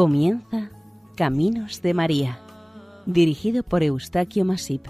Comienza Caminos de María, dirigido por Eustaquio Masip.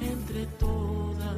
entre todas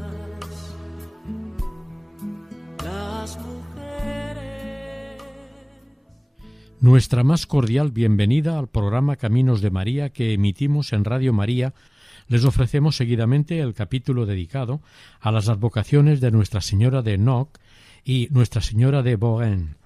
las mujeres. Nuestra más cordial bienvenida al programa Caminos de María que emitimos en Radio María. Les ofrecemos seguidamente el capítulo dedicado a las advocaciones de Nuestra Señora de Noc y Nuestra Señora de Bogen.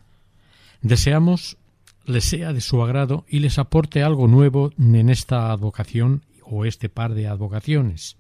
Deseamos les sea de su agrado y les aporte algo nuevo en esta advocación o este par de advocaciones.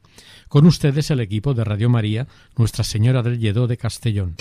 Con ustedes el equipo de Radio María, Nuestra Señora del Lledó de Castellón.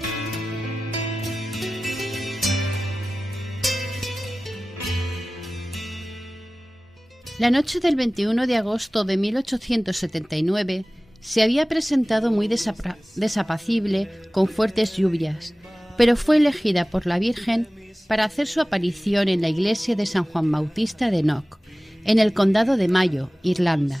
La noche del 21 de agosto de 1879 se había presentado muy desapa- desapacible con fuertes lluvias, pero fue elegida por la Virgen para hacer su aparición en la iglesia de San Juan Bautista de Knock, en el condado de Mayo, Irlanda.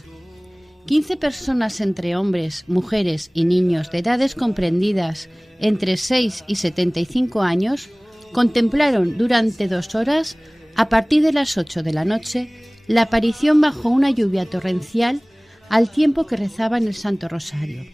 Quince personas entre hombres, mujeres y niños de edades comprendidas entre 6 y 75 años contemplaron durante dos horas, a partir de las 8 de la noche, la aparición bajo una lluvia torrencial al tiempo que rezaban el Santo Rosario.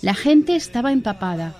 La gente estaba empapada,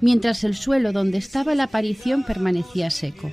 mientras el suelo donde estaba la aparición permanecía seco.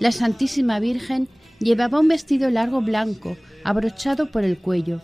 La Santísima Virgen llevaba un vestido largo blanco, abrochado por el cuello.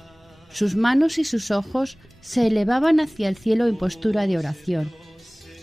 Sus manos y sus ojos se elevaban hacia el cielo en postura de oración.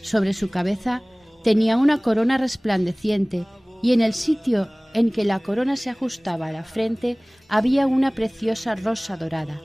Sobre su cabeza tenía una corona resplandeciente y en el sitio en que la corona se ajustaba a la frente había una preciosa rosa dorada.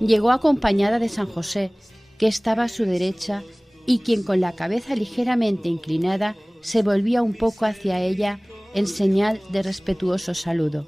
Llegó acompañada de San José, que estaba a su derecha y quien con la cabeza ligeramente inclinada se volvía un poco hacia ella en señal de respetuoso saludo.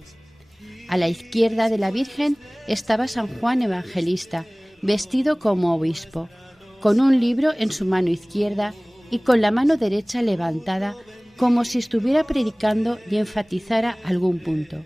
A la izquierda de la Virgen estaba San Juan Evangelista, vestido como obispo, con un libro en su mano izquierda y con la mano derecha levantada como si estuviera predicando y enfatizara algún punto.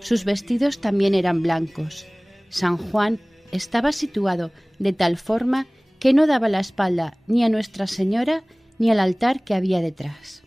Sus vestidos también eran blancos. San Juan estaba situado de tal forma que no daba la espalda ni a Nuestra Señora ni al altar que había detrás.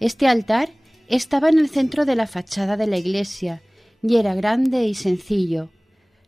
Este altar estaba en el centro de la fachada de la iglesia y era grande y sencillo.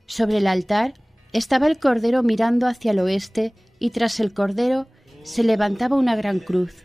Sobre el altar estaba el Cordero mirando hacia el oeste y tras el Cordero se levantaba una gran cruz.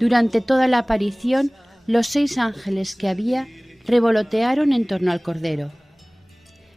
Durante toda la aparición, los seis ángeles que había revolotearon en torno al Cordero.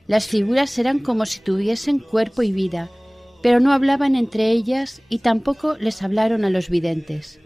Las figuras eran como si tuviesen cuerpo y vida, pero no hablaban entre ellas y tampoco les hablaron a los videntes.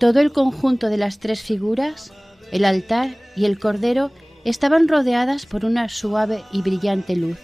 Todo el conjunto de las tres figuras, el altar y el Cordero, estaban rodeadas por una suave y brillante luz.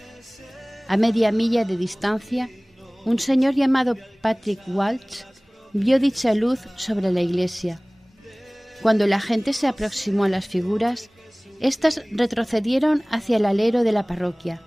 A media milla de distancia, un señor llamado Patrick Walsh vio dicha luz sobre la iglesia. Cuando la gente se aproximó a las figuras, éstas retrocedieron hacia el alero de la parroquia.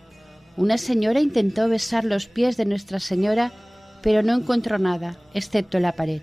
Una señora intentó besar los pies de Nuestra Señora, pero no encontró nada, excepto la pared.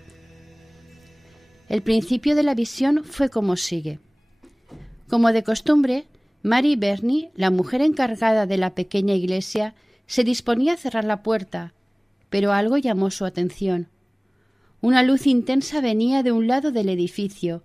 El principio de la visión fue como sigue. Como de costumbre, Mary Bernie, la mujer encargada de la pequeña iglesia, se disponía a cerrar la puerta, pero algo llamó su atención. Una luz intensa venía de un lado del edificio,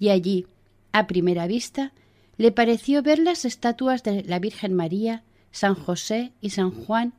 y allí, a primera vista, le pareció ver las estatuas de la Virgen María, San José y San Juan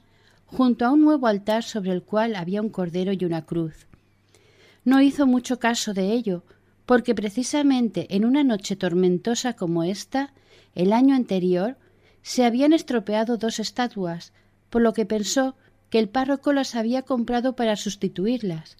junto a un nuevo altar sobre el cual había un cordero y una cruz. No hizo mucho caso de ello, porque precisamente en una noche tormentosa como esta, el año anterior, se habían estropeado dos estatuas, por lo que pensó que el párroco las había comprado para sustituirlas.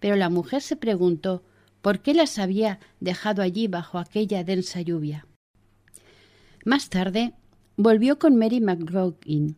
Pero la mujer se preguntó por qué las había dejado allí bajo aquella densa lluvia. Más tarde volvió con Mary McGraughin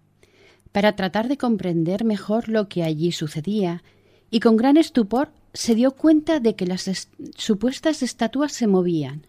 para tratar de comprender mejor lo que allí sucedía, y con gran estupor se dio cuenta de que las est supuestas estatuas se movían.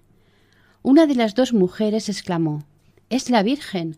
Una de las dos mujeres exclamó Es la Virgen.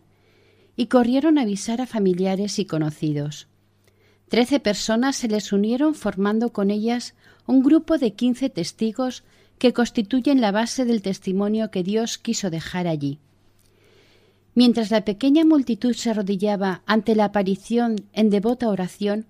y corrieron a avisar a familiares y conocidos. Trece personas se les unieron formando con ellas un grupo de quince testigos que constituyen la base del testimonio que Dios quiso dejar allí. Mientras la pequeña multitud se arrodillaba ante la aparición en devota oración,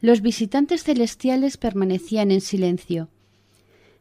los visitantes celestiales permanecían en silencio.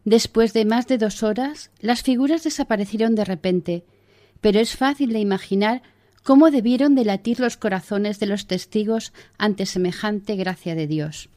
Después de más de dos horas, las figuras desaparecieron de repente, pero es fácil de imaginar cómo debieron de latir los corazones de los testigos ante semejante gracia de Dios.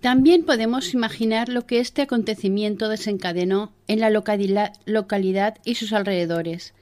También podemos imaginar lo que este acontecimiento desencadenó en la localidad y sus alrededores.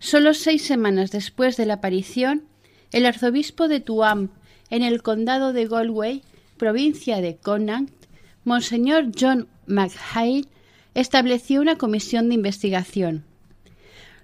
Solo seis semanas después de la aparición, el arzobispo de Tuam, en el condado de Galway, provincia de Connacht, Monseñor John McHale, estableció una comisión de investigación.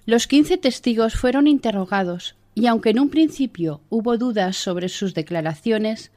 Los quince testigos fueron interrogados y aunque en un principio hubo dudas sobre sus declaraciones,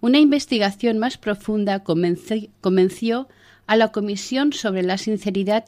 una investigación más profunda convenció a la comisión sobre la sinceridad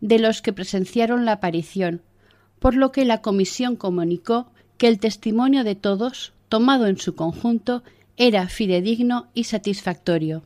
de los que presenciaron la aparición, por lo que la comisión comunicó que el testimonio de todos, tomado en su conjunto, era fidedigno y satisfactorio.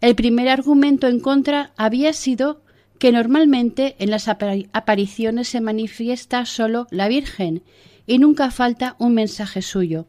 El primer argumento en contra había sido que normalmente en las apariciones se manifiesta solo la Virgen y nunca falta un mensaje suyo.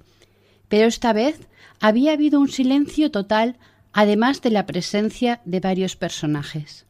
Pero esta vez había habido un silencio total, además de la presencia de varios personajes.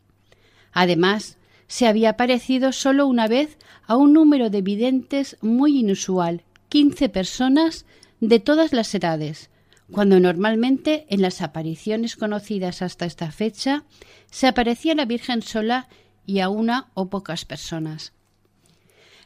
Además, se había aparecido solo una vez a un número de videntes muy inusual, quince personas de todas las edades, cuando normalmente en las apariciones conocidas hasta esta fecha se aparecía la Virgen sola y a una o pocas personas.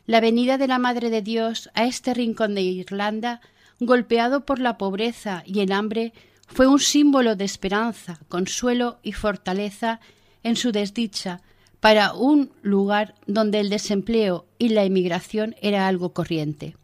La venida de la Madre de Dios a este rincón de Irlanda golpeado por la pobreza y el hambre, fue un símbolo de esperanza, consuelo y fortaleza en su desdicha para un lugar donde el desempleo y la emigración era algo corriente.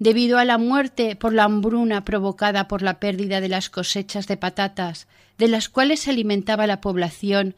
Debido a la muerte por la hambruna provocada por la pérdida de las cosechas de patatas, de las cuales se alimentaba la población,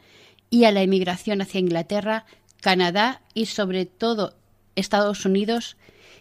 y a la emigración hacia Inglaterra, Canadá y sobre todo Estados Unidos,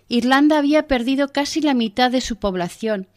Irlanda había perdido casi la mitad de su población,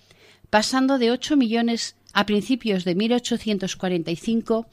pasando de ocho millones a principios de 1845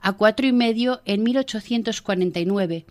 a cuatro y medio en 1849,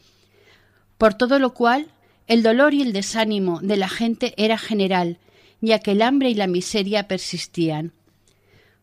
por todo lo cual el dolor y el desánimo de la gente era general, ya que el hambre y la miseria persistían.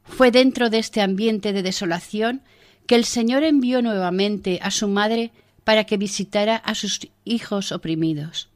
Fue dentro de este ambiente de desolación que el Señor envió nuevamente a su madre para que visitara a sus hijos oprimidos.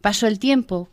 Pasó el tiempo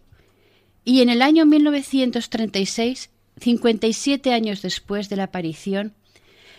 y en el año 1936, 57 años después de la aparición,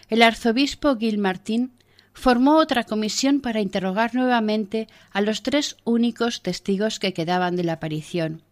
el arzobispo Gil Martín formó otra comisión para interrogar nuevamente a los tres únicos testigos que quedaban de la aparición.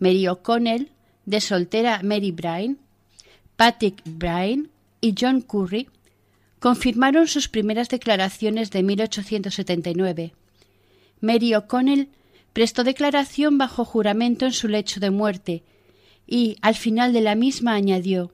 Mary O'Connell, de soltera Mary Bryan, Patrick Bryan y John Curry, confirmaron sus primeras declaraciones de 1879. Mary O'Connell prestó declaración bajo juramento en su lecho de muerte y, al final de la misma, añadió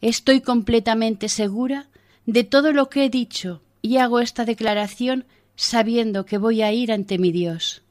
Estoy completamente segura de todo lo que he dicho y hago esta declaración sabiendo que voy a ir ante mi Dios.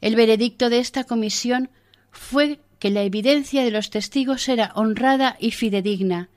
El veredicto de esta comisión fue que la evidencia de los testigos era honrada y fidedigna,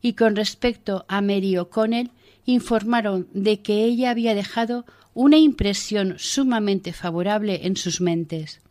y con respecto a Mary O'Connell informaron de que ella había dejado una impresión sumamente favorable en sus mentes.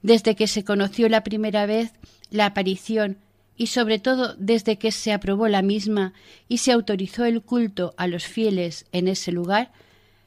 Desde que se conoció la primera vez la aparición y sobre todo desde que se aprobó la misma y se autorizó el culto a los fieles en ese lugar,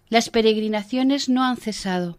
las peregrinaciones no han cesado.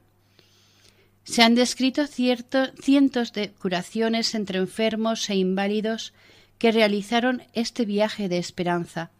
Se han descrito cientos de curaciones entre enfermos e inválidos que realizaron este viaje de esperanza.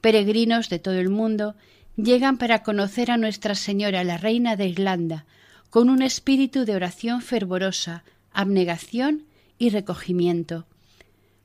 Peregrinos de todo el mundo llegan para conocer a Nuestra Señora, la Reina de Irlanda, con un espíritu de oración fervorosa, abnegación y recogimiento.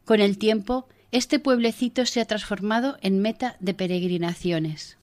Con el tiempo, este pueblecito se ha transformado en meta de peregrinaciones.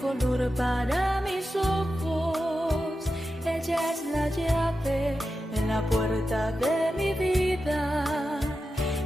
Color para mis ojos. Ella es la llave en la puerta de mi vida.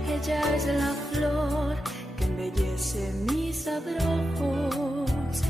Ella es la flor que embellece mis abrojos.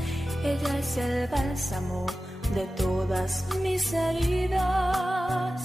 Ella es el bálsamo de todas mis heridas.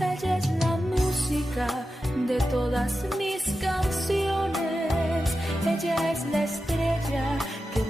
Ella es la música de todas mis canciones. Ella es la estrella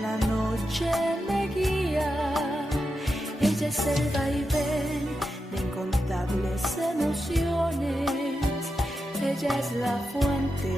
la noche me guía. Ella es el vaivén de incontables emociones. Ella es la fuente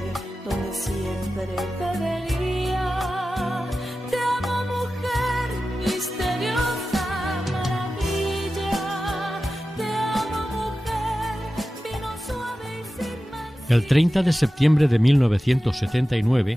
donde siempre bebería. Te amo mujer misteriosa, maravilla. Te amo mujer, vino suave y sin mancha. El 30 de septiembre de 1979,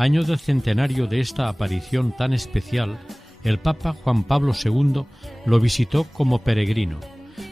año del centenario de esta aparición tan especial, el Papa Juan Pablo II lo visitó como peregrino.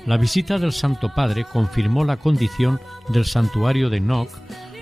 La visita del Santo Padre confirmó la condición del santuario de Noc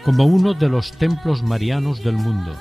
como uno de los templos marianos del mundo.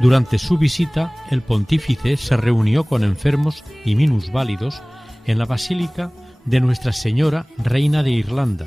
Durante su visita, el pontífice se reunió con enfermos y minusválidos en la Basílica de Nuestra Señora, Reina de Irlanda,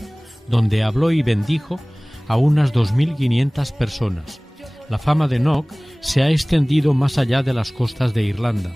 donde habló y bendijo a unas 2.500 personas. La fama de Nock se ha extendido más allá de las costas de Irlanda.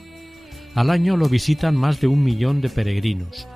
Al año lo visitan más de un millón de peregrinos.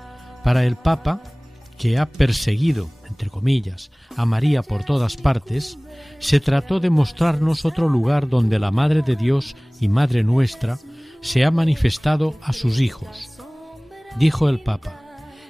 Para el Papa, que ha perseguido, entre comillas, a María por todas partes, se trató de mostrarnos otro lugar donde la Madre de Dios y Madre nuestra se ha manifestado a sus hijos. Dijo el Papa,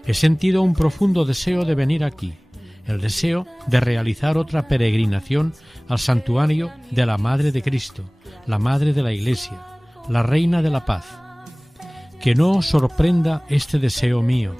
he sentido un profundo deseo de venir aquí, el deseo de realizar otra peregrinación al santuario de la Madre de Cristo, la Madre de la Iglesia, la Reina de la Paz. Que no os sorprenda este deseo mío.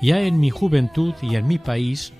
Ya en mi juventud y en mi país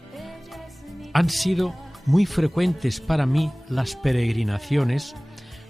han sido muy frecuentes para mí las peregrinaciones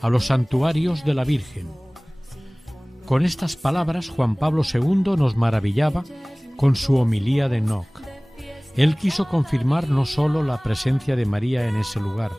a los santuarios de la Virgen. Con estas palabras Juan Pablo II nos maravillaba con su homilía de Noc. Él quiso confirmar no sólo la presencia de María en ese lugar,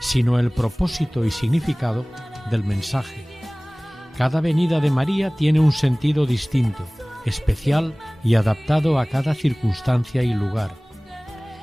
sino el propósito y significado del mensaje. Cada venida de María tiene un sentido distinto, especial y adaptado a cada circunstancia y lugar.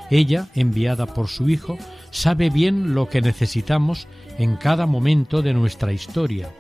Ella, enviada por su Hijo, sabe bien lo que necesitamos en cada momento de nuestra historia,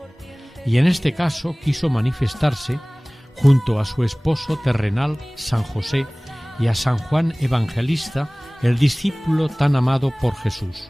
y en este caso quiso manifestarse junto a su esposo terrenal, San José, y a San Juan Evangelista, el discípulo tan amado por Jesús.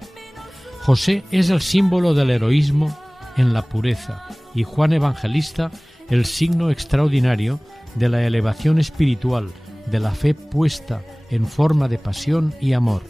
José es el símbolo del heroísmo en la pureza y Juan Evangelista el signo extraordinario de la elevación espiritual, de la fe puesta en forma de pasión y amor.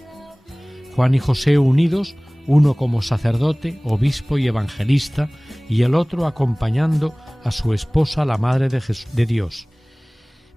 Juan y José unidos, uno como sacerdote, obispo y evangelista, y el otro acompañando a su esposa, la Madre de, de Dios.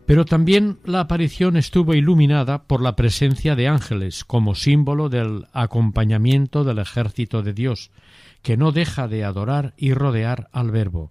Pero también la aparición estuvo iluminada por la presencia de ángeles como símbolo del acompañamiento del ejército de Dios, que no deja de adorar y rodear al Verbo.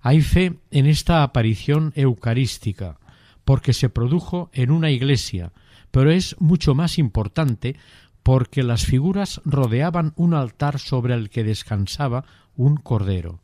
Hay fe en esta aparición eucarística, porque se produjo en una iglesia, pero es mucho más importante porque las figuras rodeaban un altar sobre el que descansaba un cordero.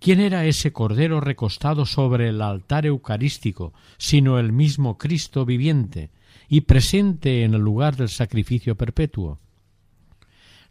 ¿Quién era ese cordero recostado sobre el altar eucarístico, sino el mismo Cristo viviente y presente en el lugar del sacrificio perpetuo?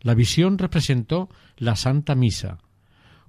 La visión representó la Santa Misa,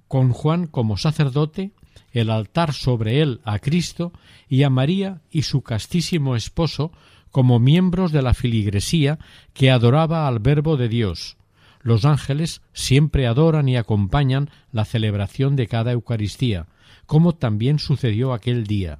con Juan como sacerdote, el altar sobre él a Cristo y a María y su castísimo esposo como miembros de la filigresía que adoraba al Verbo de Dios. Los ángeles siempre adoran y acompañan la celebración de cada Eucaristía, como también sucedió aquel día.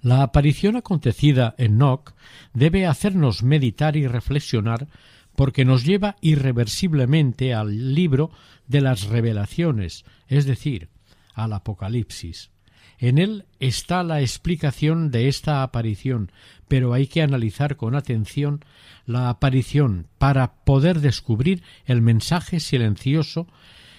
La aparición acontecida en Noc debe hacernos meditar y reflexionar porque nos lleva irreversiblemente al libro de las revelaciones, es decir, al Apocalipsis. En él está la explicación de esta aparición, pero hay que analizar con atención la aparición para poder descubrir el mensaje silencioso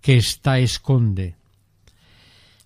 que ésta esconde.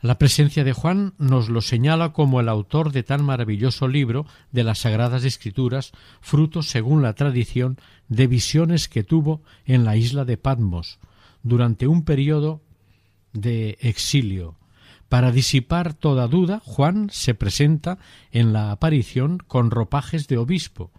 La presencia de Juan nos lo señala como el autor de tan maravilloso libro de las Sagradas Escrituras, fruto, según la tradición, de visiones que tuvo en la isla de Patmos durante un periodo de exilio. Para disipar toda duda, Juan se presenta en la aparición con ropajes de obispo,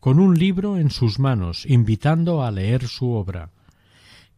con un libro en sus manos, invitando a leer su obra.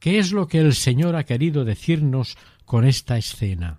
¿Qué es lo que el Señor ha querido decirnos con esta escena?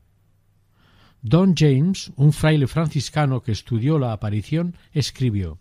Don James, un fraile franciscano que estudió la aparición, escribió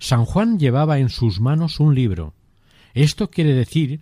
San Juan llevaba en sus manos un libro. Esto quiere decir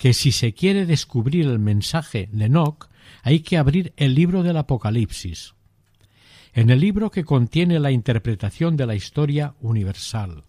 que si se quiere descubrir el mensaje de Enoch, hay que abrir el libro del Apocalipsis. En el libro que contiene la interpretación de la historia universal.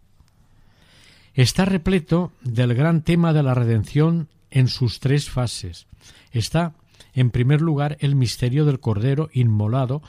Está repleto del gran tema de la redención en sus tres fases. Está, en primer lugar, el misterio del Cordero inmolado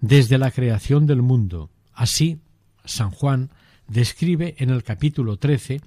desde la creación del mundo. Así, San Juan describe en el capítulo 13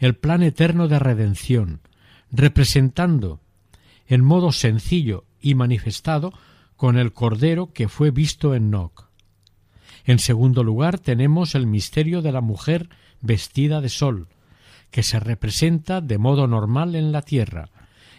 el plan eterno de redención, representando en modo sencillo y manifestado con el Cordero que fue visto en Noc. En segundo lugar tenemos el misterio de la mujer vestida de sol, que se representa de modo normal en la tierra,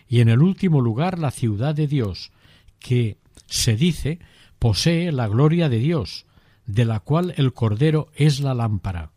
y en el último lugar la ciudad de Dios, que, se dice, posee la gloria de Dios, de la cual el Cordero es la lámpara.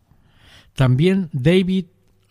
También David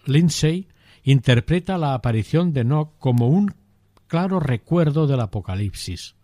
Lindsay interpreta la aparición de Enoch como un claro recuerdo del Apocalipsis.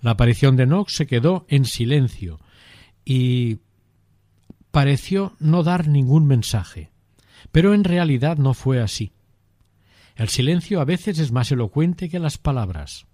La aparición de Enoch se quedó en silencio y pareció no dar ningún mensaje, pero en realidad no fue así. El silencio a veces es más elocuente que las palabras.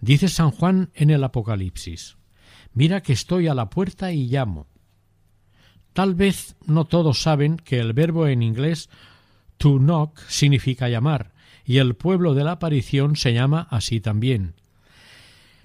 Dice San Juan en el Apocalipsis Mira que estoy a la puerta y llamo. Tal vez no todos saben que el verbo en inglés to knock significa llamar, y el pueblo de la aparición se llama así también.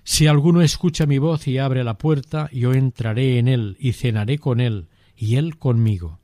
Si alguno escucha mi voz y abre la puerta, yo entraré en él y cenaré con él, y él conmigo.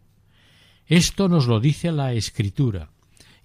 Esto nos lo dice la Escritura,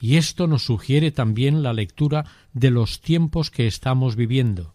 y esto nos sugiere también la lectura de los tiempos que estamos viviendo.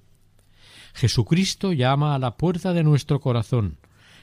Jesucristo llama a la puerta de nuestro corazón,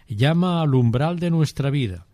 llama al umbral de nuestra vida,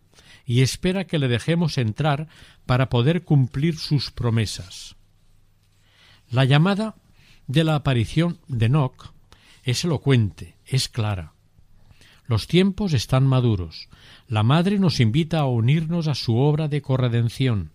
y espera que le dejemos entrar para poder cumplir sus promesas. La llamada de la aparición de Enoch es elocuente, es clara. Los tiempos están maduros. La Madre nos invita a unirnos a su obra de corredención.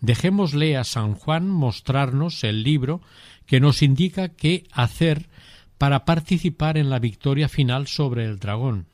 Dejémosle a San Juan mostrarnos el libro que nos indica qué hacer para participar en la victoria final sobre el dragón.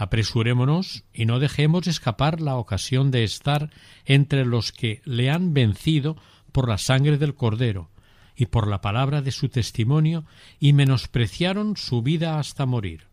Apresurémonos y no dejemos escapar la ocasión de estar entre los que le han vencido por la sangre del Cordero y por la palabra de su testimonio y menospreciaron su vida hasta morir.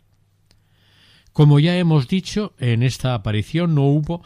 Como ya hemos dicho, en esta aparición no hubo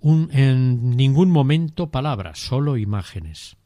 en ningún momento palabras, solo imágenes.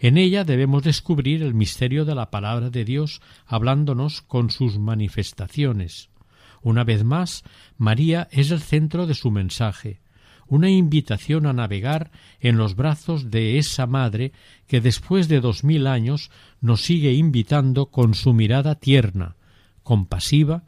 En ella debemos descubrir el misterio de la palabra de Dios hablándonos con sus manifestaciones, una vez más, María es el centro de su mensaje, una invitación a navegar en los brazos de esa madre que después de dos mil años nos sigue invitando con su mirada tierna, compasiva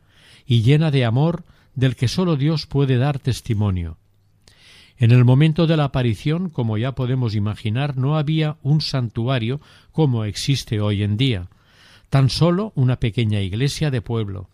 y llena de amor del que sólo Dios puede dar testimonio. En el momento de la aparición, como ya podemos imaginar, no había un santuario como existe hoy en día, tan solo una pequeña iglesia de pueblo.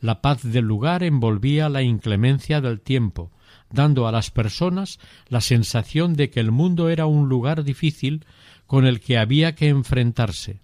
La paz del lugar envolvía la inclemencia del tiempo, dando a las personas la sensación de que el mundo era un lugar difícil con el que había que enfrentarse.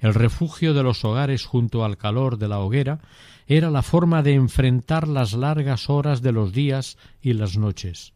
El refugio de los hogares junto al calor de la hoguera era la forma de enfrentar las largas horas de los días y las noches.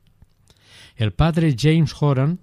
El padre James Horan,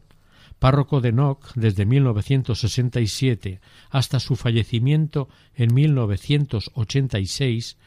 párroco de Knock desde 1967 hasta su fallecimiento en 1986,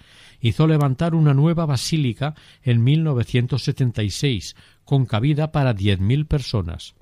hizo levantar una nueva basílica en 1976, con cabida para diez mil personas.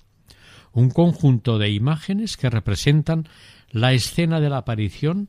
Un conjunto de imágenes que representan la escena de la aparición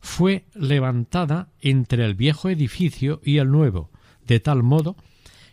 fue levantada entre el viejo edificio y el nuevo, de tal modo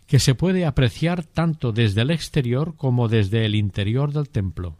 que se puede apreciar tanto desde el exterior como desde el interior del templo.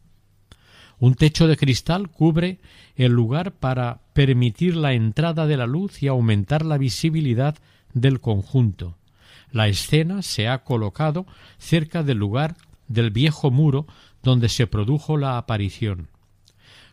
Un techo de cristal cubre el lugar para permitir la entrada de la luz y aumentar la visibilidad del conjunto. La escena se ha colocado cerca del lugar del viejo muro donde se produjo la aparición.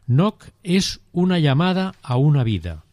Noc es una llamada a una vida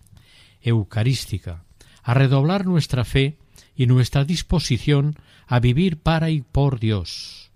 eucarística, a redoblar nuestra fe y nuestra disposición a vivir para y por Dios,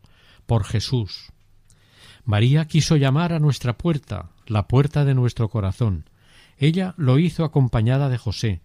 por Jesús. María quiso llamar a nuestra puerta, la puerta de nuestro corazón. Ella lo hizo acompañada de José,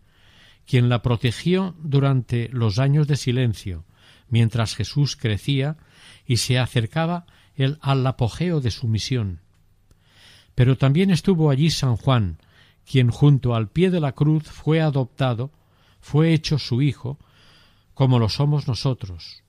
quien la protegió durante los años de silencio, mientras Jesús crecía y se acercaba el, al apogeo de su misión. Pero también estuvo allí San Juan, quien junto al pie de la cruz fue adoptado, fue hecho su hijo, como lo somos nosotros.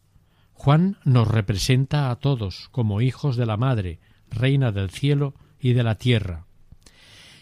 Juan nos representa a todos como hijos de la Madre, Reina del cielo y de la tierra.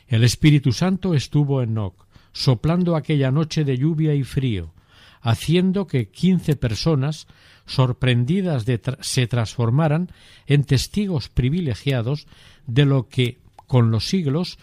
El Espíritu Santo estuvo en Noc, soplando aquella noche de lluvia y frío, haciendo que quince personas, sorprendidas de se transformaran en testigos privilegiados de lo que, con los siglos,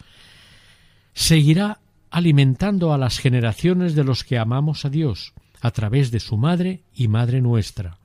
seguirá alimentando a las generaciones de los que amamos a Dios a través de su Madre y Madre nuestra.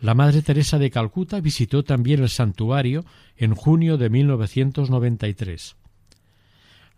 La Madre Teresa de Calcuta visitó también el santuario en junio de 1993.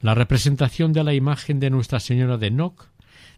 La representación de la imagen de Nuestra Señora de Noc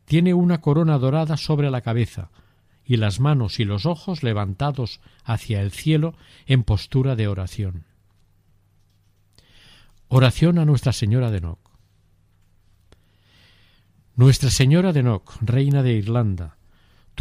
tiene una corona dorada sobre la cabeza y las manos y los ojos levantados hacia el cielo en postura de oración. Oración a Nuestra Señora de Noc. Nuestra Señora de Noc, Reina de Irlanda,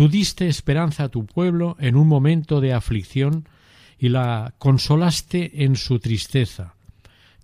tú diste esperanza a tu pueblo en un momento de aflicción y la consolaste en su tristeza.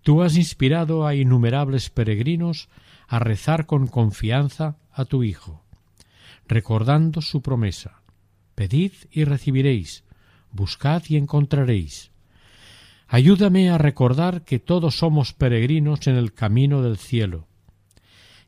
Tú has inspirado a innumerables peregrinos a rezar con confianza a tu Hijo, recordando su promesa. Pedid y recibiréis, buscad y encontraréis. Ayúdame a recordar que todos somos peregrinos en el camino del cielo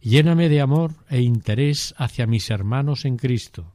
Lléname de amor e interés hacia mis hermanos en Cristo,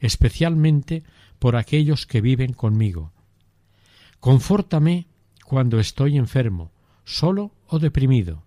especialmente por aquellos que viven conmigo. Confórtame cuando estoy enfermo, solo o deprimido.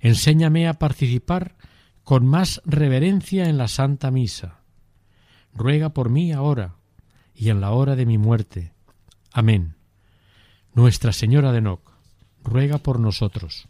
Enséñame a participar con más reverencia en la Santa Misa. Ruega por mí ahora y en la hora de mi muerte. Amén. Nuestra Señora de Noc, ruega por nosotros.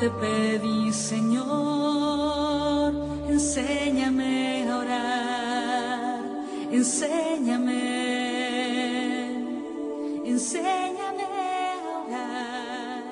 Te pedí, Señor, enséñame a orar, enséñame, enséñame a orar,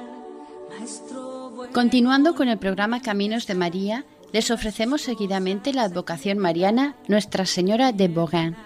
Maestro. Continuando con el programa Caminos de María, les ofrecemos seguidamente la advocación mariana Nuestra Señora de Beaurain.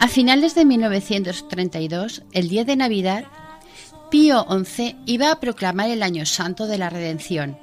A finales de 1932, el día de Navidad, Pío XI iba a proclamar el Año Santo de la Redención.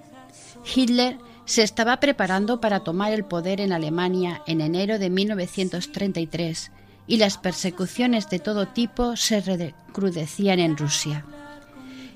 Hitler se estaba preparando para tomar el poder en Alemania en enero de 1933 y las persecuciones de todo tipo se recrudecían en Rusia.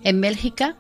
En Bélgica,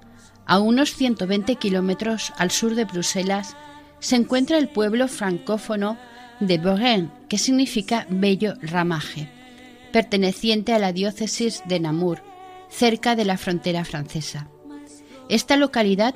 a unos 120 kilómetros al sur de Bruselas, se encuentra el pueblo francófono de Beaurain, que significa bello ramaje, perteneciente a la diócesis de Namur, cerca de la frontera francesa. Esta localidad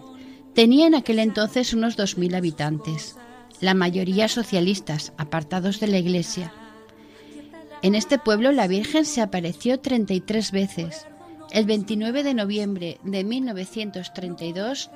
tenía en aquel entonces unos 2.000 habitantes, la mayoría socialistas, apartados de la iglesia. En este pueblo la Virgen se apareció 33 veces, el 29 de noviembre de 1932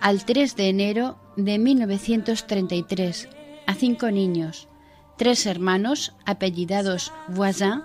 al 3 de enero de 1933 a cinco niños, tres hermanos apellidados Voisin,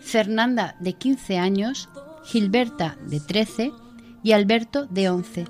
Fernanda de 15 años, Gilberta de 13 y Alberto de 11,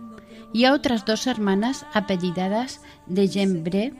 y a otras dos hermanas apellidadas de Gembre,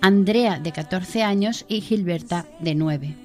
Andrea de 14 años y Gilberta de 9.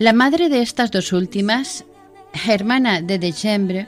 La madre de estas dos últimas, hermana de Degembre,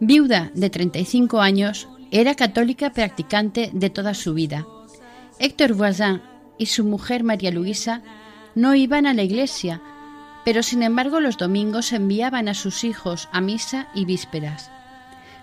viuda de 35 años, era católica practicante de toda su vida. Héctor Voisin y su mujer María Luisa no iban a la iglesia, pero sin embargo los domingos enviaban a sus hijos a misa y vísperas.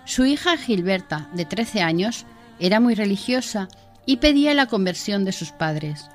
Su hija Gilberta, de 13 años, era muy religiosa y pedía la conversión de sus padres.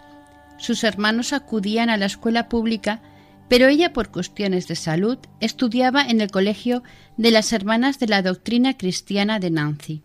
Sus hermanos acudían a la escuela pública, pero ella por cuestiones de salud estudiaba en el colegio de las Hermanas de la Doctrina Cristiana de Nancy.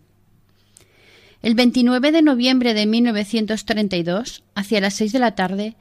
El 29 de noviembre de 1932, hacia las seis de la tarde,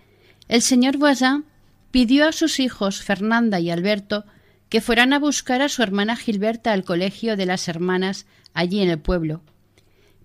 el señor Voisin pidió a sus hijos Fernanda y Alberto que fueran a buscar a su hermana Gilberta al colegio de las hermanas allí en el pueblo.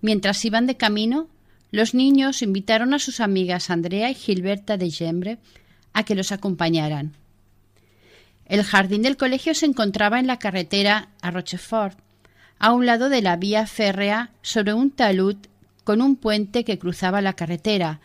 Mientras iban de camino, los niños invitaron a sus amigas Andrea y Gilberta de Gembre a que los acompañaran. El jardín del colegio se encontraba en la carretera a Rochefort, a un lado de la vía férrea sobre un talud con un puente que cruzaba la carretera.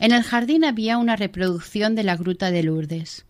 En el jardín había una reproducción de la gruta de Lourdes.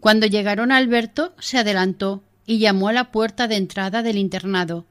Cuando llegaron a Alberto, se adelantó y llamó a la puerta de entrada del internado.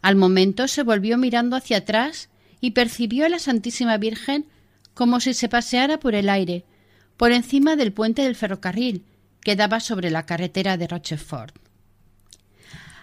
Al momento se volvió mirando hacia atrás y percibió a la Santísima Virgen como si se paseara por el aire, por encima del puente del ferrocarril que daba sobre la carretera de Rochefort.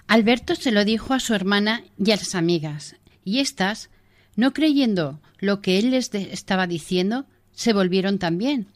Alberto se lo dijo a su hermana y a las amigas, y éstas, no creyendo lo que él les estaba diciendo, se volvieron también,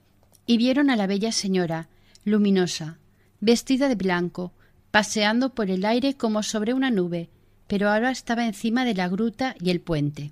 y vieron a la bella señora, luminosa, vestida de blanco, paseando por el aire como sobre una nube, pero ahora estaba encima de la gruta y el puente.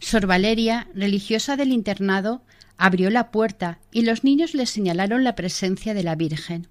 Sor Valeria, religiosa del internado, abrió la puerta y los niños le señalaron la presencia de la Virgen.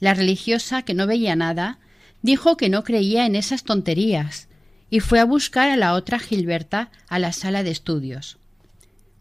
La religiosa, que no veía nada, dijo que no creía en esas tonterías y fue a buscar a la otra Gilberta a la sala de estudios.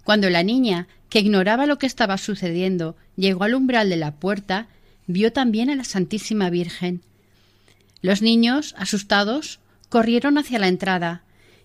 Cuando la niña, que ignoraba lo que estaba sucediendo, llegó al umbral de la puerta, vio también a la Santísima Virgen. Los niños, asustados, corrieron hacia la entrada.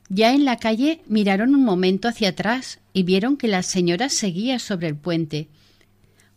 Ya en la calle miraron un momento hacia atrás y vieron que la señora seguía sobre el puente.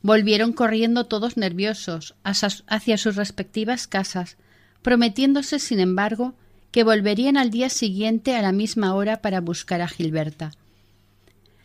Volvieron corriendo todos nerviosos hacia sus respectivas casas, prometiéndose, sin embargo, que volverían al día siguiente a la misma hora para buscar a Gilberta.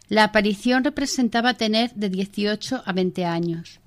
La aparición representaba tener de dieciocho a veinte años.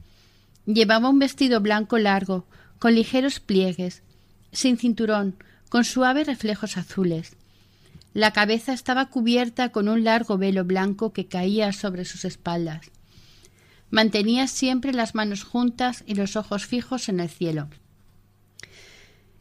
Llevaba un vestido blanco largo, con ligeros pliegues, sin cinturón, con suaves reflejos azules. La cabeza estaba cubierta con un largo velo blanco que caía sobre sus espaldas. Mantenía siempre las manos juntas y los ojos fijos en el cielo.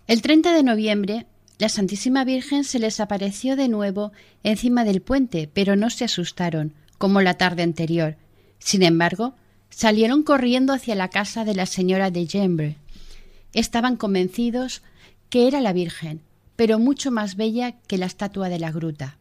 El 30 de noviembre, la Santísima Virgen se les apareció de nuevo encima del puente, pero no se asustaron, como la tarde anterior. Sin embargo, salieron corriendo hacia la casa de la señora de Gembre. Estaban convencidos que era la Virgen, pero mucho más bella que la estatua de la gruta.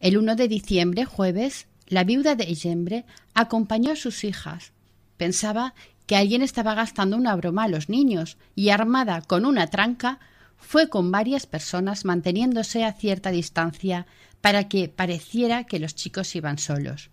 El 1 de diciembre, jueves, la viuda de Gembre acompañó a sus hijas. Pensaba que alguien estaba gastando una broma a los niños y armada con una tranca fue con varias personas manteniéndose a cierta distancia para que pareciera que los chicos iban solos.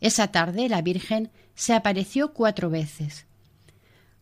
Esa tarde la Virgen se apareció cuatro veces.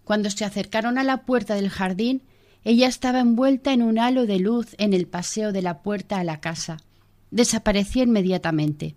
Cuando se acercaron a la puerta del jardín, ella estaba envuelta en un halo de luz en el paseo de la puerta a la casa. Desapareció inmediatamente.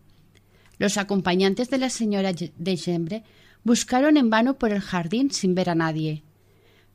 Los acompañantes de la señora de Gembre buscaron en vano por el jardín sin ver a nadie.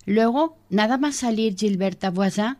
Luego, nada más salir Gilberta Voisin,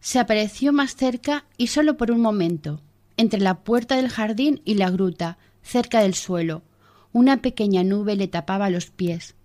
se apareció más cerca y solo por un momento, entre la puerta del jardín y la gruta, cerca del suelo. Una pequeña nube le tapaba los pies.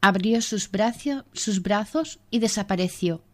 Abrió sus, sus brazos y desapareció.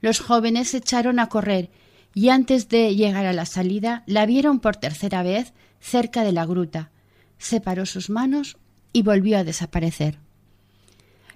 Los jóvenes se echaron a correr y antes de llegar a la salida la vieron por tercera vez cerca de la gruta. Separó sus manos y volvió a desaparecer.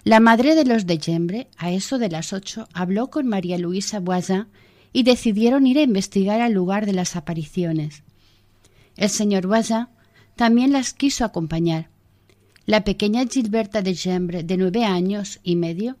La madre de los de Gembre, a eso de las ocho, habló con María Luisa Boisin y decidieron ir a investigar al lugar de las apariciones. El señor Boisin también las quiso acompañar. La pequeña Gilberta de Gembre, de nueve años y medio,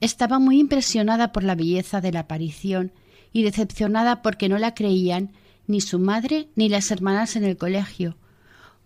estaba muy impresionada por la belleza de la aparición y decepcionada porque no la creían ni su madre ni las hermanas en el colegio.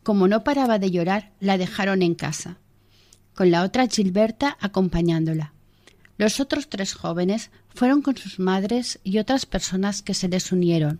Como no paraba de llorar, la dejaron en casa, con la otra Gilberta acompañándola. Los otros tres jóvenes fueron con sus madres y otras personas que se les unieron.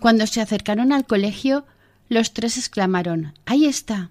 Cuando se acercaron al colegio, los tres exclamaron Ahí está.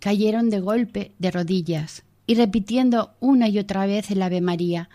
Cayeron de golpe de rodillas y repitiendo una y otra vez el Ave María,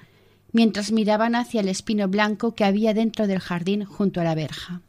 mientras miraban hacia el espino blanco que había dentro del jardín junto a la verja.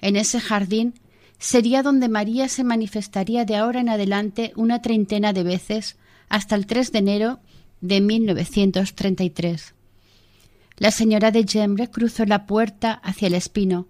En ese jardín sería donde María se manifestaría de ahora en adelante una treintena de veces hasta el 3 de enero de 1933. La señora de Gembre cruzó la puerta hacia el espino.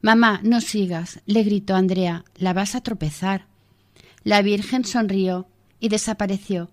Mamá, no sigas, le gritó Andrea, la vas a tropezar. La Virgen sonrió y desapareció.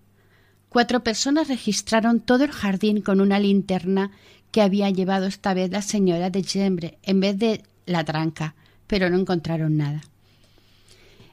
Cuatro personas registraron todo el jardín con una linterna que había llevado esta vez la señora de Gembre en vez de la tranca, pero no encontraron nada.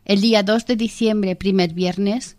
El día 2 de diciembre, primer viernes,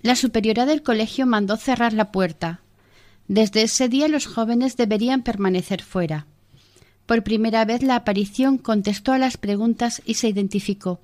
la superiora del colegio mandó cerrar la puerta. Desde ese día los jóvenes deberían permanecer fuera. Por primera vez la aparición contestó a las preguntas y se identificó.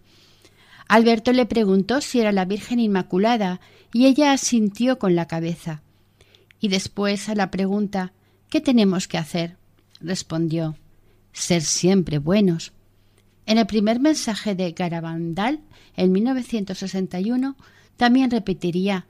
Alberto le preguntó si era la Virgen Inmaculada y ella asintió con la cabeza. Y después a la pregunta ¿Qué tenemos que hacer? respondió Ser siempre buenos. En el primer mensaje de Garabandal, en 1961, también repetiría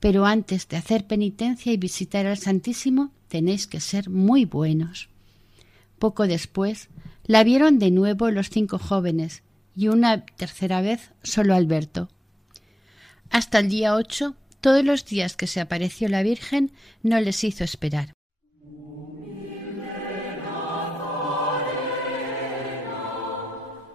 Pero antes de hacer penitencia y visitar al Santísimo, tenéis que ser muy buenos. Poco después, la vieron de nuevo los cinco jóvenes, y una tercera vez solo Alberto. Hasta el día ocho, todos los días que se apareció la Virgen, no les hizo esperar.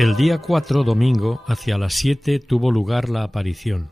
El día 4, domingo, hacia las siete, tuvo lugar la aparición.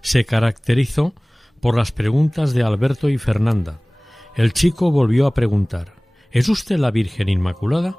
Se caracterizó por las preguntas de Alberto y Fernanda. El chico volvió a preguntar ¿Es usted la Virgen Inmaculada?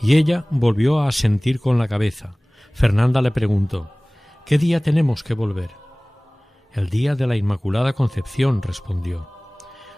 Y ella volvió a asentir con la cabeza. Fernanda le preguntó ¿Qué día tenemos que volver? El día de la Inmaculada Concepción, respondió.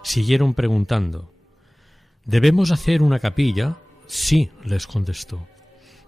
Siguieron preguntando ¿Debemos hacer una capilla? Sí, les contestó.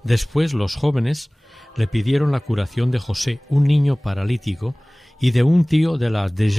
Después los jóvenes le pidieron la curación de José, un niño paralítico, y de un tío de la de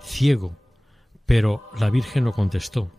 ciego, pero la Virgen no contestó.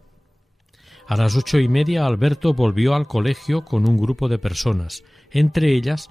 A las ocho y media Alberto volvió al colegio con un grupo de personas, entre ellas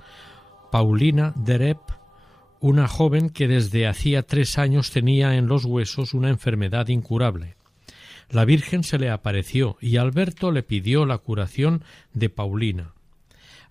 Paulina Derep, una joven que desde hacía tres años tenía en los huesos una enfermedad incurable. La Virgen se le apareció y Alberto le pidió la curación de Paulina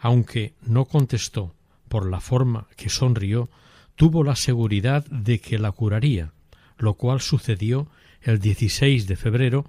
aunque no contestó por la forma que sonrió, tuvo la seguridad de que la curaría, lo cual sucedió el 16 de febrero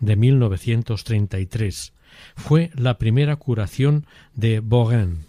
de 1933. Fue la primera curación de Bauguin.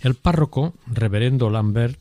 El párroco, reverendo Lambert,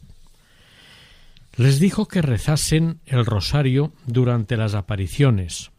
les dijo que rezasen el rosario durante las apariciones,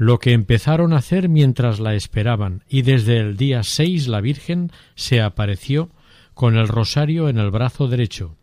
lo que empezaron a hacer mientras la esperaban, y desde el día seis la Virgen se apareció con el rosario en el brazo derecho.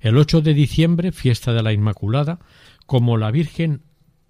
El 8 de diciembre, fiesta de la Inmaculada, como la Virgen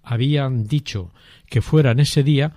habían dicho que fuera en ese día,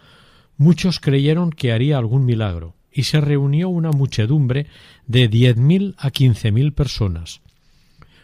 muchos creyeron que haría algún milagro, y se reunió una muchedumbre de diez mil a quince mil personas.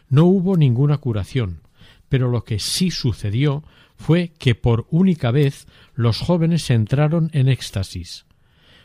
No hubo ninguna curación, pero lo que sí sucedió fue que por única vez los jóvenes entraron en éxtasis.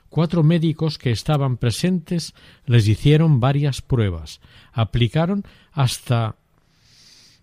Cuatro médicos que estaban presentes les hicieron varias pruebas, aplicaron hasta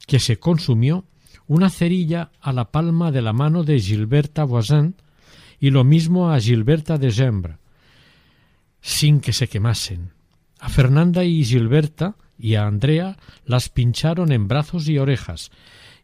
que se consumió una cerilla a la palma de la mano de Gilberta Voisin y lo mismo a Gilberta de Gembre, sin que se quemasen. A Fernanda y Gilberta y a Andrea las pincharon en brazos y orejas,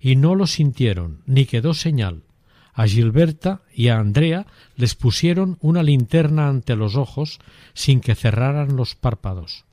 y no lo sintieron, ni quedó señal. A Gilberta y a Andrea les pusieron una linterna ante los ojos sin que cerraran los párpados.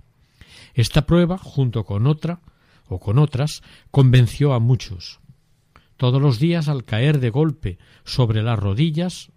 Esta prueba, junto con otra, o con otras, convenció a muchos. Todos los días al caer de golpe sobre las rodillas,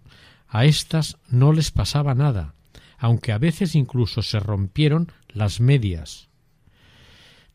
a éstas no les pasaba nada, aunque a veces incluso se rompieron las medias.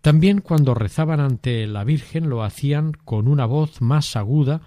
También cuando rezaban ante la Virgen lo hacían con una voz más aguda,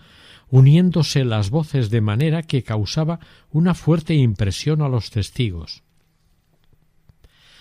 uniéndose las voces de manera que causaba una fuerte impresión a los testigos.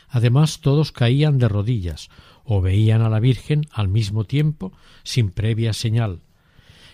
Además todos caían de rodillas o veían a la Virgen al mismo tiempo sin previa señal,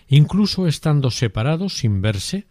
incluso estando separados sin verse,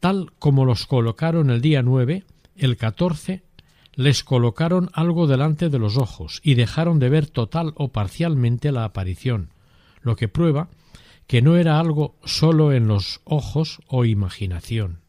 tal como los colocaron el día nueve, el catorce les colocaron algo delante de los ojos y dejaron de ver total o parcialmente la aparición, lo que prueba que no era algo sólo en los ojos o imaginación.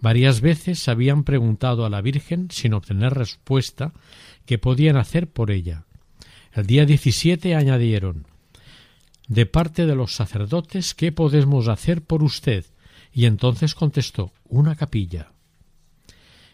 Varias veces habían preguntado a la Virgen, sin obtener respuesta, qué podían hacer por ella. El día diecisiete añadieron de parte de los sacerdotes ¿qué podemos hacer por usted? Y entonces contestó una capilla.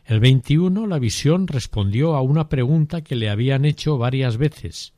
El 21 la visión respondió a una pregunta que le habían hecho varias veces.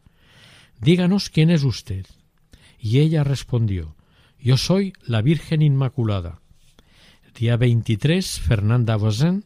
Díganos quién es usted. Y ella respondió Yo soy la Virgen Inmaculada. El día 23 Fernanda Voisin,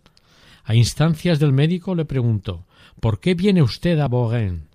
a instancias del médico, le preguntó ¿Por qué viene usted a Bourgogne?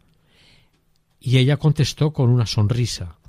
Y ella contestó con una sonrisa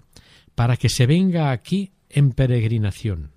para que se venga aquí en peregrinación.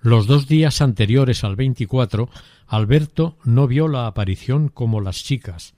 Los dos días anteriores al 24, Alberto no vio la aparición como las chicas,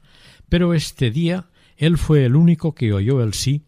pero este día él fue el único que oyó el sí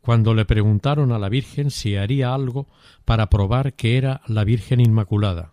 cuando le preguntaron a la Virgen si haría algo para probar que era la Virgen Inmaculada.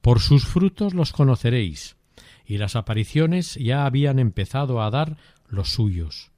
Por sus frutos los conoceréis. Y las apariciones ya habían empezado a dar los suyos.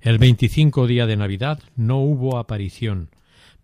El 25 día de Navidad no hubo aparición,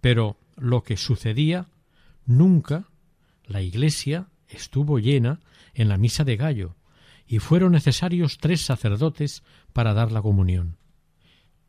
pero lo que sucedía nunca la iglesia estuvo llena en la misa de gallo, y fueron necesarios tres sacerdotes para dar la comunión.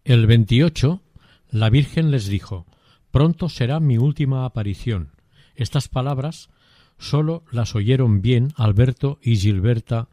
El 28 la Virgen les dijo Pronto será mi última aparición. Estas palabras sólo las oyeron bien Alberto y Gilberta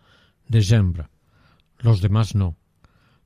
de Gembra. Los demás no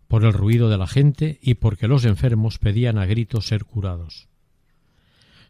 por el ruido de la gente y porque los enfermos pedían a gritos ser curados.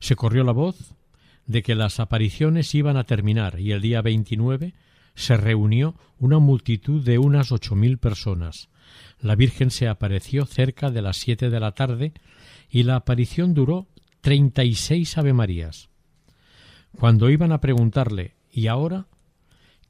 Se corrió la voz de que las apariciones iban a terminar y el día 29 se reunió una multitud de unas ocho mil personas. La Virgen se apareció cerca de las siete de la tarde y la aparición duró treinta y seis Avemarías. Cuando iban a preguntarle ¿Y ahora?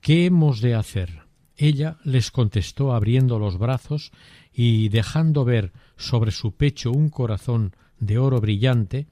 ¿Qué hemos de hacer? Ella les contestó abriendo los brazos y dejando ver sobre su pecho un corazón de oro brillante,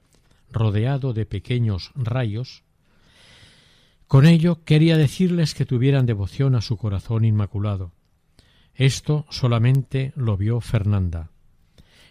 rodeado de pequeños rayos, con ello quería decirles que tuvieran devoción a su corazón inmaculado. Esto solamente lo vio Fernanda.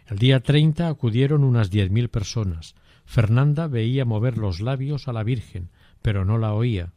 El día treinta acudieron unas diez mil personas. Fernanda veía mover los labios a la Virgen, pero no la oía.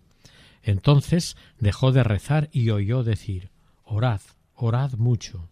Entonces dejó de rezar y oyó decir Orad, orad mucho.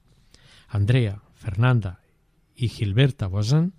Andrea, Fernanda y Gilberta Voisin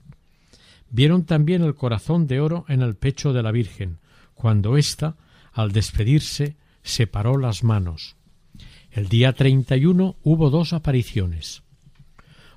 vieron también el corazón de oro en el pecho de la Virgen, cuando ésta, al despedirse, separó las manos. El día treinta y uno hubo dos apariciones.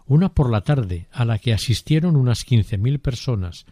Una por la tarde, a la que asistieron unas quince mil personas,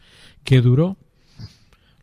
que duró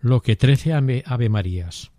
lo que trece ave Marías.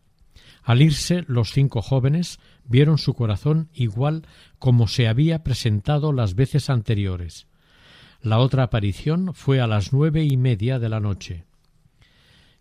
Al irse los cinco jóvenes vieron su corazón igual como se había presentado las veces anteriores. La otra aparición fue a las nueve y media de la noche.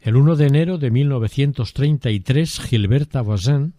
El 1 de enero de 1933, Gilberta Voisin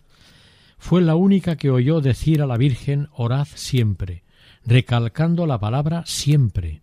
fue la única que oyó decir a la Virgen orad siempre, recalcando la palabra siempre.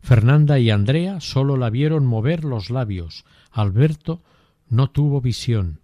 Fernanda y Andrea sólo la vieron mover los labios. Alberto no tuvo visión.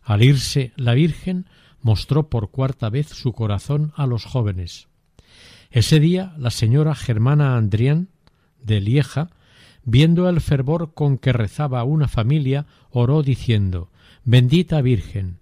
Al irse la Virgen mostró por cuarta vez su corazón a los jóvenes. Ese día la señora Germana Andrián de Lieja, viendo el fervor con que rezaba una familia, oró diciendo Bendita Virgen,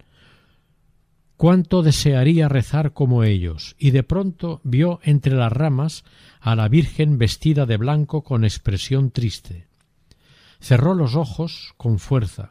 cuánto desearía rezar como ellos, y de pronto vio entre las ramas a la Virgen vestida de blanco con expresión triste. Cerró los ojos con fuerza,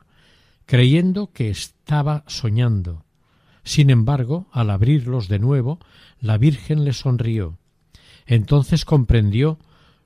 creyendo que estaba soñando. Sin embargo, al abrirlos de nuevo, la Virgen le sonrió. Entonces comprendió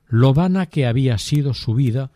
lo vana que había sido su vida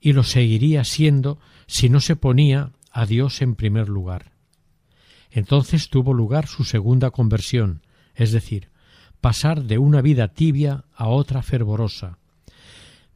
y lo seguiría siendo si no se ponía a Dios en primer lugar. Entonces tuvo lugar su segunda conversión, es decir, pasar de una vida tibia a otra fervorosa.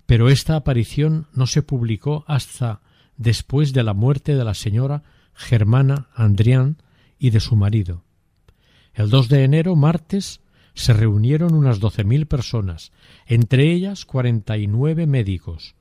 Pero esta aparición no se publicó hasta después de la muerte de la señora Germana Andrián y de su marido. El 2 de enero, martes, se reunieron unas doce mil personas, entre ellas cuarenta y nueve médicos.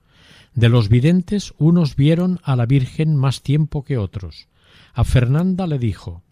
De los videntes, unos vieron a la Virgen más tiempo que otros. A Fernanda le dijo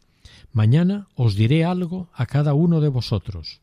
Mañana os diré algo a cada uno de vosotros.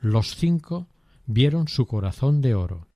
Los cinco vieron su corazón de oro.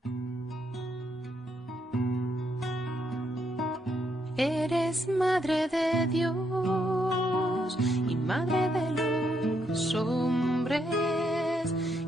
Eres madre de Dios y madre de los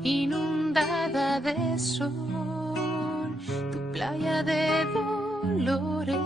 inundada de sol, tu playa de dolores,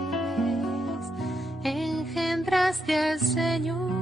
engendraste al Señor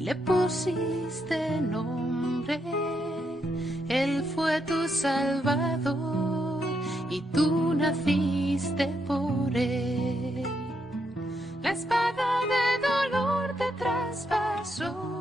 le pusiste nombre, Él fue tu salvador y tú naciste por Él. La espada de dolor te traspasó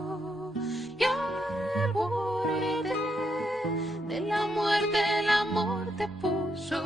te puso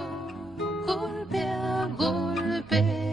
golpe a golpe.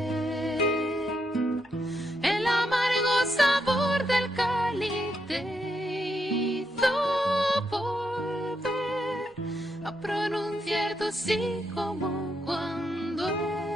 pronunciar tu sí como cuando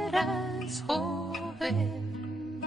eras joven.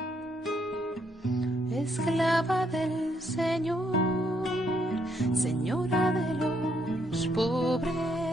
Esclava del Señor, señora de los pobres,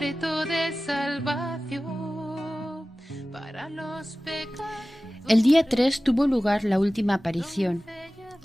de salvación para los pecados. El día 3 tuvo lugar la última aparición.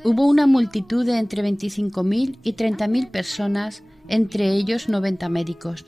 Hubo una multitud de entre 25.000 y 30.000 personas entre ellos noventa médicos.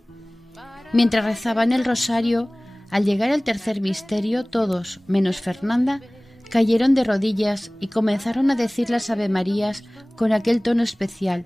Mientras rezaban el rosario, al llegar al tercer misterio, todos, menos Fernanda, cayeron de rodillas y comenzaron a decir las Ave Marías con aquel tono especial.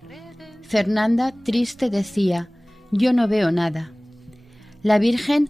Fernanda, triste, decía, Yo no veo nada. La Virgen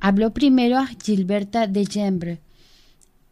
habló primero a Gilberta de Gembre.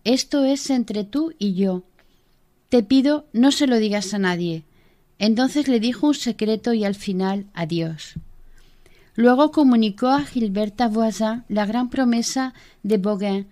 Esto es entre tú y yo. Te pido no se lo digas a nadie. Entonces le dijo un secreto y al final adiós. Luego comunicó a Gilberta Voisin la gran promesa de Bauguin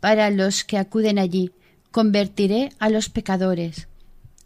para los que acuden allí, convertiré a los pecadores.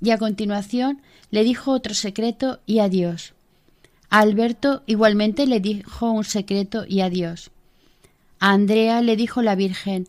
Y a continuación le dijo otro secreto y adiós. A Alberto igualmente le dijo un secreto y adiós. A Andrea le dijo la Virgen,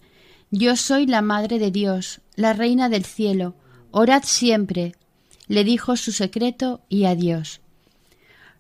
Yo soy la Madre de Dios, la Reina del cielo, orad siempre, le dijo su secreto y adiós.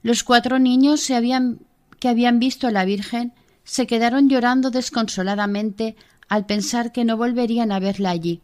Los cuatro niños se habían, que habían visto a la Virgen se quedaron llorando desconsoladamente al pensar que no volverían a verla allí.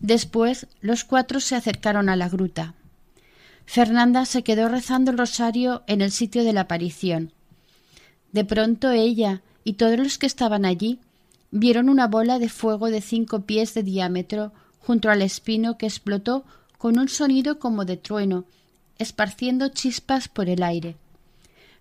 Después los cuatro se acercaron a la gruta. Fernanda se quedó rezando el rosario en el sitio de la aparición. De pronto ella y todos los que estaban allí vieron una bola de fuego de cinco pies de diámetro junto al espino que explotó con un sonido como de trueno, esparciendo chispas por el aire.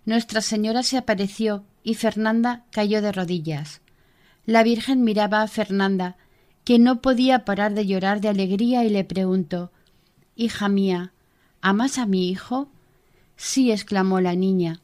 Nuestra Señora se apareció y Fernanda cayó de rodillas. La Virgen miraba a Fernanda, que no podía parar de llorar de alegría, y le preguntó Hija mía, ¿amas a mi hijo? Sí, exclamó la niña.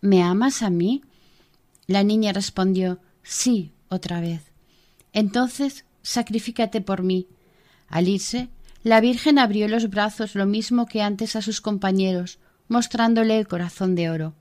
¿Me amas a mí? La niña respondió Sí, otra vez. Entonces, sacrifícate por mí. Al irse, la Virgen abrió los brazos lo mismo que antes a sus compañeros, mostrándole el corazón de oro.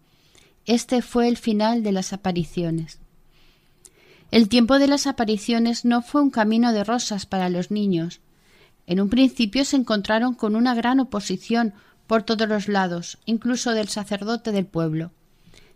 Este fue el final de las apariciones. El tiempo de las apariciones no fue un camino de rosas para los niños. En un principio se encontraron con una gran oposición por todos los lados, incluso del sacerdote del pueblo.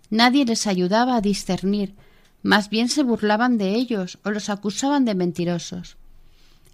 Nadie les ayudaba a discernir, más bien se burlaban de ellos o los acusaban de mentirosos.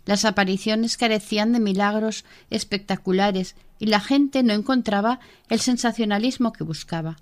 Las apariciones carecían de milagros espectaculares y la gente no encontraba el sensacionalismo que buscaba.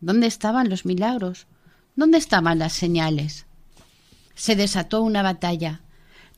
¿Dónde estaban los milagros? ¿Dónde estaban las señales? Se desató una batalla.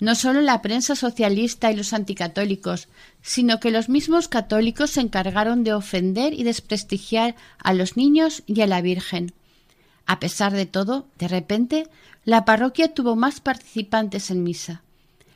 No solo la prensa socialista y los anticatólicos, sino que los mismos católicos se encargaron de ofender y desprestigiar a los niños y a la Virgen. A pesar de todo, de repente, la parroquia tuvo más participantes en misa.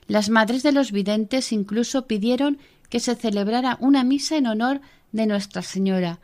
Las madres de los videntes incluso pidieron que se celebrara una misa en honor de Nuestra Señora,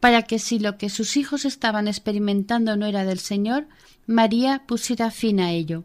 para que si lo que sus hijos estaban experimentando no era del Señor, María pusiera fin a ello.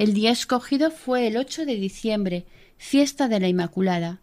El día escogido fue el 8 de diciembre, fiesta de la Inmaculada.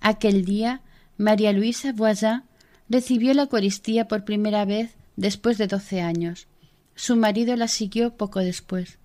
Aquel día, María Luisa Voisin recibió la Eucaristía por primera vez después de doce años. Su marido la siguió poco después.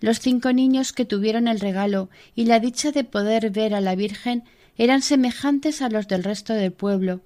Los cinco niños que tuvieron el regalo y la dicha de poder ver a la Virgen eran semejantes a los del resto del pueblo,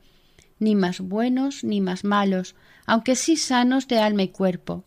ni más buenos ni más malos, aunque sí sanos de alma y cuerpo.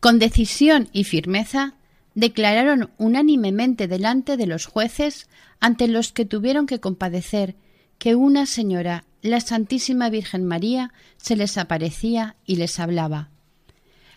Con decisión y firmeza declararon unánimemente delante de los jueces ante los que tuvieron que compadecer que una señora, la Santísima Virgen María, se les aparecía y les hablaba.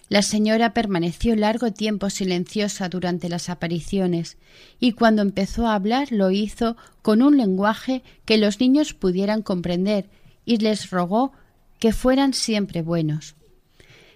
La señora permaneció largo tiempo silenciosa durante las apariciones, y cuando empezó a hablar lo hizo con un lenguaje que los niños pudieran comprender y les rogó que fueran siempre buenos.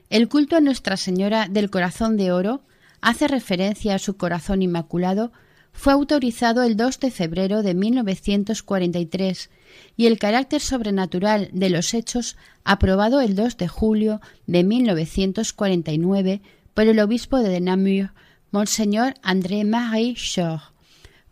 El culto a Nuestra Señora del Corazón de Oro hace referencia a su corazón inmaculado, fue autorizado el 2 de febrero de 1943 y el carácter sobrenatural de los hechos aprobado el 2 de julio de 1949 por el obispo de Namur, Monseñor André-Marie Chor,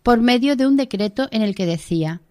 por medio de un decreto en el que decía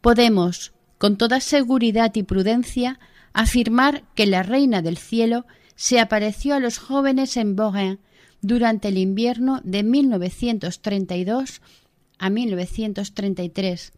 Podemos, con toda seguridad y prudencia, afirmar que la Reina del Cielo se apareció a los jóvenes en Borin durante el invierno de 1932 a 1933,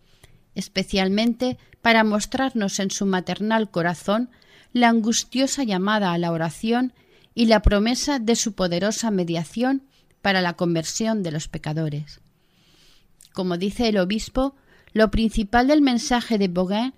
especialmente para mostrarnos en su maternal corazón la angustiosa llamada a la oración y la promesa de su poderosa mediación para la conversión de los pecadores. Como dice el obispo, lo principal del mensaje de Bauguin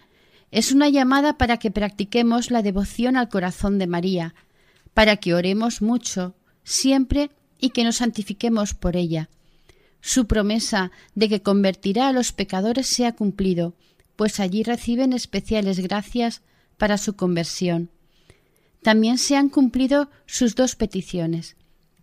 es una llamada para que practiquemos la devoción al corazón de María, para que oremos mucho, siempre y que nos santifiquemos por ella. Su promesa de que convertirá a los pecadores se ha cumplido, pues allí reciben especiales gracias para su conversión. También se han cumplido sus dos peticiones.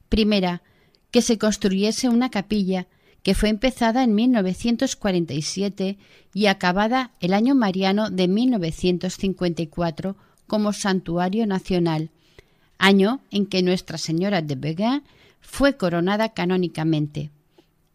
Primera, que se construyese una capilla, que fue empezada en 1947 y acabada el año mariano de 1954 como santuario nacional, año en que Nuestra Señora de Beguin fue coronada canónicamente.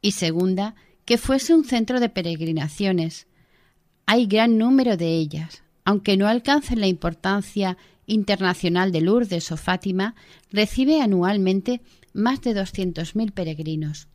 Y segunda, que fuese un centro de peregrinaciones. Hay gran número de ellas. Aunque no alcancen la importancia internacional de Lourdes o Fátima, recibe anualmente más de 200.000 peregrinos.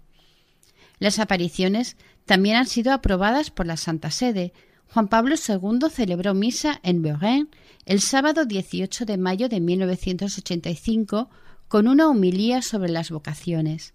Las apariciones también han sido aprobadas por la Santa Sede. Juan Pablo II celebró misa en Beuren el sábado 18 de mayo de 1985 con una homilía sobre las vocaciones.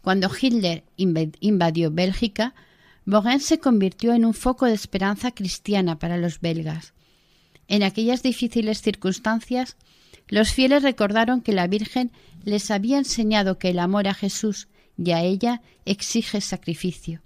Cuando Hitler invadió Bélgica, Beuren se convirtió en un foco de esperanza cristiana para los belgas. En aquellas difíciles circunstancias, los fieles recordaron que la Virgen les había enseñado que el amor a Jesús y a ella exige sacrificio.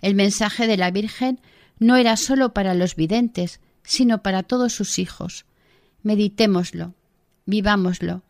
El mensaje de la Virgen no era sólo para los videntes, sino para todos sus hijos. Meditémoslo, vivámoslo,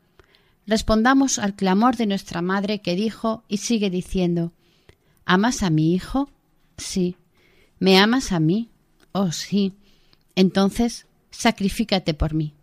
respondamos al clamor de nuestra madre que dijo y sigue diciendo ¿Amas a mi hijo? Sí. ¿Me amas a mí? Oh, sí. Entonces, sacrifícate por mí.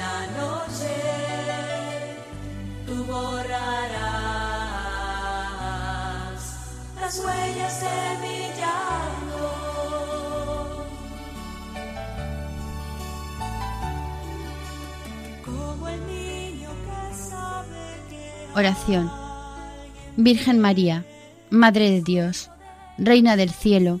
Virgen María, Madre de Dios, Reina del cielo,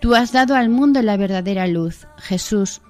tú has dado al mundo la verdadera luz, Jesús,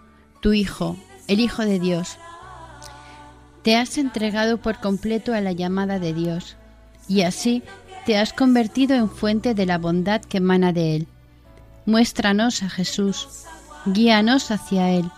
tu Hijo, el Hijo de Dios. Te has entregado por completo a la llamada de Dios, y así te has convertido en fuente de la bondad que emana de Él. Muéstranos a Jesús, guíanos hacia Él,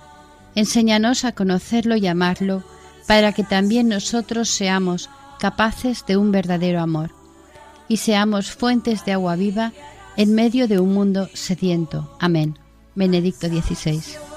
enséñanos a conocerlo y amarlo, para que también nosotros seamos capaces de un verdadero amor, y seamos fuentes de agua viva en medio de un mundo sediento. Amén. Benedicto XVI.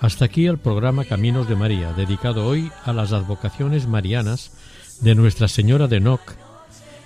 Hasta aquí el programa Caminos de María, dedicado hoy a las advocaciones marianas de Nuestra Señora de Noc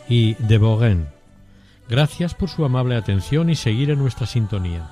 y de Bourgogne. Gracias por su amable atención y seguir en nuestra sintonía.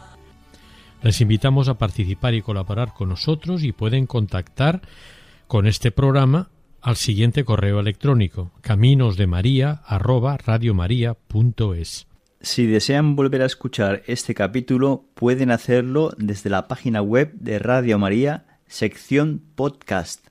Les invitamos a participar y colaborar con nosotros y pueden contactar con este programa al siguiente correo electrónico caminosdemaria@radiomaria.es. Si desean volver a escuchar este capítulo, pueden hacerlo desde la página web de Radio María, sección podcast.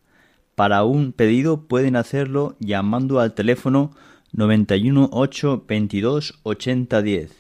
Para un pedido pueden hacerlo llamando al teléfono 91 8 22 80 10.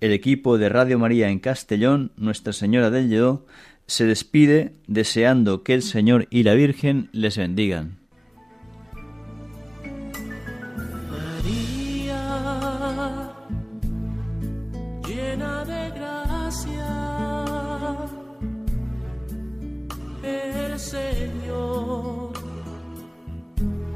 El equipo de Radio María en Castellón, Nuestra Señora del Lledó, se despide deseando que el Señor y la Virgen les bendigan.